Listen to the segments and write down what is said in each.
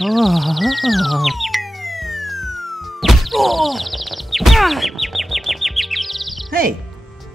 Hey,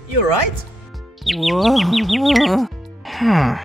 you alright? Whoa. Hmm.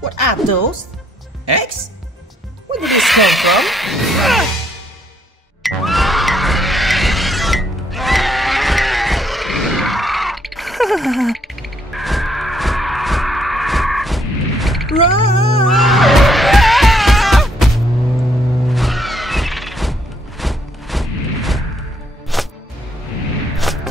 What are those? Eggs? Where did this come from? I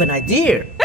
an idea.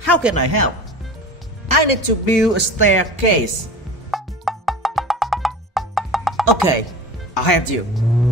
How can I help? I need to build a staircase. Okay, I'll help you.